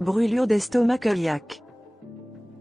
Brûlure d'estomac cœliaque.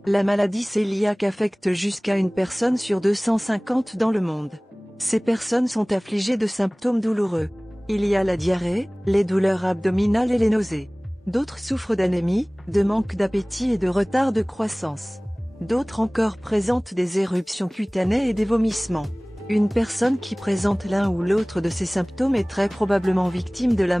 La maladie cœliaque affecte jusqu'à une personne sur 250 dans le monde. Ces personnes sont affligées de symptômes douloureux. Il y a la diarrhée, les douleurs abdominales et les nausées. D'autres souffrent d'anémie, de manque d'appétit et de retard de croissance. D'autres encore présentent des éruptions cutanées et des vomissements. Une personne qui présente l'un ou l'autre de ces symptômes est très probablement victime de la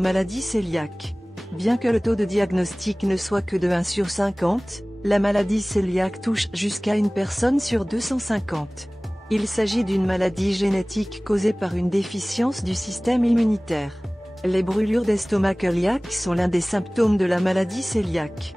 maladie cœliaque. Bien que le taux de diagnostic ne soit que de 1 sur 50, la maladie cœliaque touche jusqu'à une personne sur 250. Il s'agit d'une maladie génétique causée par une déficience du système immunitaire. Les brûlures d'estomac cœliaque sont l'un des symptômes de la maladie cœliaque.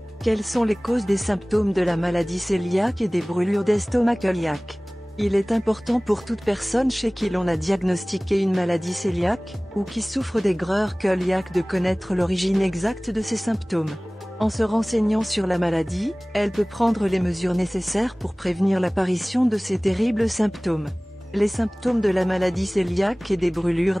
Quelles sont les causes des symptômes de la maladie cœliaque et des brûlures d'estomac cœliaque? Il est important pour toute personne chez qui l'on a diagnostiqué une maladie cœliaque, ou qui souffre d'aigreur cœliaque de connaître l'origine exacte de ces symptômes. En se renseignant sur la maladie, elle peut prendre les mesures nécessaires pour prévenir l'apparition de ces terribles symptômes. Les symptômes de la maladie cœliaque et des brûlures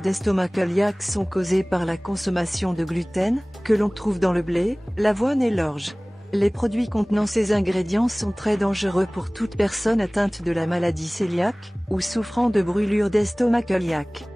d'estomac cœliaque sont causés par la consommation de gluten, que l'on trouve dans le blé, l'avoine et l'orge. Les produits contenant ces ingrédients sont très dangereux pour toute personne atteinte de la maladie cœliaque, ou souffrant de brûlures d'estomac cœliaque.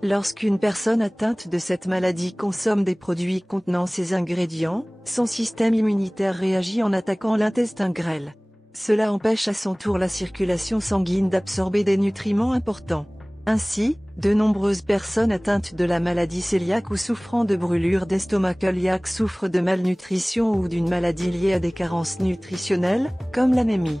Lorsqu'une personne atteinte de cette maladie consomme des produits contenant ces ingrédients, son système immunitaire réagit en attaquant l'intestin grêle. Cela empêche à son tour la circulation sanguine d'absorber des nutriments importants. Ainsi, de nombreuses personnes atteintes de la maladie cœliaque ou souffrant de brûlures d'estomac cœliaque souffrent de malnutrition ou d'une maladie liée à des carences nutritionnelles, comme l'anémie.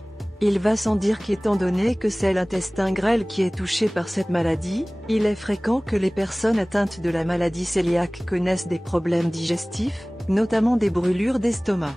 Il va sans dire qu'étant donné que c'est l'intestin grêle qui est touché par cette maladie, il est fréquent que les personnes atteintes de la maladie cœliaque connaissent des problèmes digestifs, notamment des brûlures d'estomac.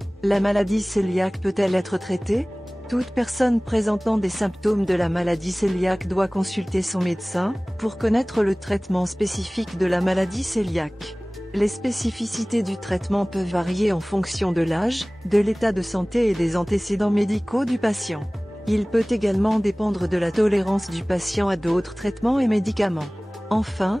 La maladie cœliaque peut-elle être traitée? Toute personne présentant des symptômes de la maladie cœliaque doit consulter son médecin, pour connaître le traitement spécifique de la maladie cœliaque. Les spécificités du traitement peuvent varier en fonction de l'âge, de l'état de santé et des antécédents médicaux du patient. Il peut également dépendre de la tolérance du patient à d'autres traitements et médicaments. Enfin,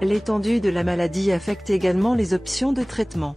l'étendue de la maladie affecte également les options de traitement.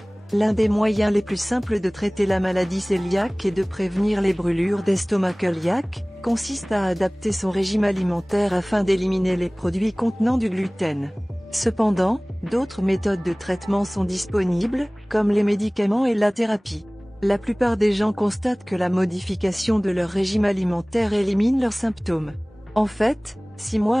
L'un des moyens les plus simples de traiter la maladie cœliaque et de prévenir les brûlures d'estomac cœliaque, consiste à adapter son régime alimentaire afin d'éliminer les produits contenant du gluten. Cependant, d'autres méthodes de traitement sont disponibles, comme les médicaments et la thérapie. La plupart des gens constatent que la modification de leur régime alimentaire élimine leurs symptômes. En fait, six mois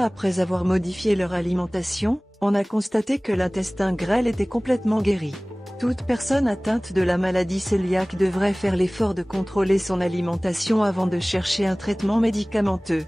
après avoir modifié leur alimentation, on a constaté que l'intestin grêle était complètement guéri. Toute personne atteinte de la maladie cœliaque devrait faire l'effort de contrôler son alimentation avant de chercher un traitement médicamenteux.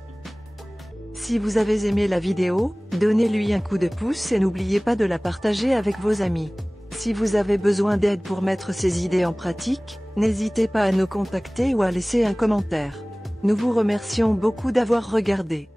Si vous avez aimé la vidéo, donnez-lui un coup de pouce et n'oubliez pas de la partager avec vos amis. Si vous avez besoin d'aide pour mettre ces idées en pratique, n'hésitez pas à nous contacter ou à laisser un commentaire. Nous vous remercions beaucoup d'avoir regardé.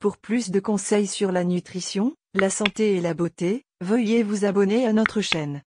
Pour plus de conseils sur la nutrition, la santé et la beauté, veuillez vous abonner à notre chaîne.